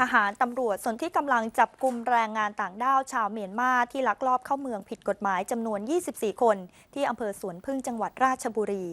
ทหารตำรวจส่วนที่กำลังจับกลุ่มแรงงานต่างด้าวชาวเมียนมาที่ลักลอบเข้าเมืองผิดกฎหมายจำนวน 24 คน ที่อำเภอสวนพึ่งจังหวัดราชบุรี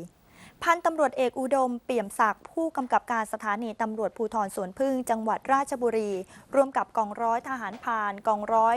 พันตำรวจเอกอุดม เปี่ยมศักดิ์ผู้กำกับการสถานีตำรวจภูธรสวนพึ่ง จังหวัดราชบุรี ร่วมกับกองร้อยทหารพานกองร้อย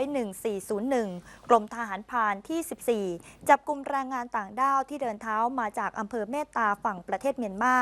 1401 กรมทหารพานที่ 14 จับกลุ่มแรงงานต่างด้าวที่เดินเท้ามาจากอำเภอเมตตาฝั่งประเทศเมียนมา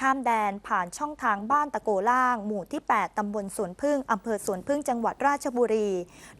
ข้ามแดนผ่านช่องทางบ้านตะโกล่าง หมู่ที่ 8 ตำบลสวนพึ่งอำเภอสวนพึ่งจังหวัดราชบุรี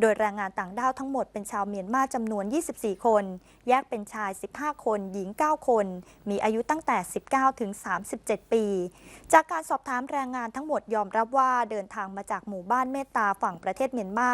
โดยแรงงานต่างด้าวทั้งหมดเป็นชาวเมียนมาจำนวน 24 คน แยกเป็นชาย 15 คน หญิง 9 คน มีอายุตั้งแต่19ถึง37 ปี จากการสอบถามแรงงานทั้งหมดยอมรับว่าเดินทางมาจากหมู่บ้านเมตตาฝั่งประเทศเมียนมา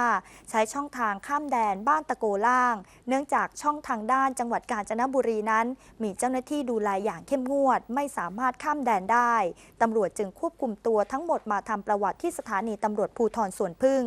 ใช้ช่องทางข้ามแดนบ้านตะโกล่าง เนื่องจากช่องทางด้านจังหวัดกาญจนบุรีนั้น มีเจ้าหน้าที่ดูแลอย่างเข้มงวด ไม่สามารถข้ามแดนได้ตำรวจจึงควบคุมตัวทั้งหมดมาทำประวัติที่สถานีตำรวจภูธรสวนพึ่ง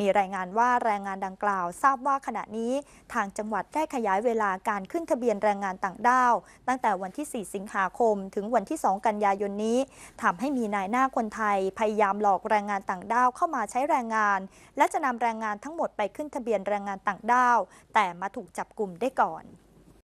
มีรายงานว่าแรงงานดังกล่าว ทราบว่าขณะนี้ทางจังหวัดได้ขยายเวลาการขึ้นทะเบียนแรงงานต่างด้าว ตั้งแต่วันที่ 4 สิงหาคมมถึงวันที่ 2 กันยายนนี้ทำให้มีนายหน้าคนไทย พยายามหลอกแรงงานต่างด้าวเข้ามาใช้แรงงาน และจะนำแรงงานทั้งหมดไปขึ้นทะเบียนแรงงานต่างด้าว แต่มาถูกจับกลุ่มได้ก่อน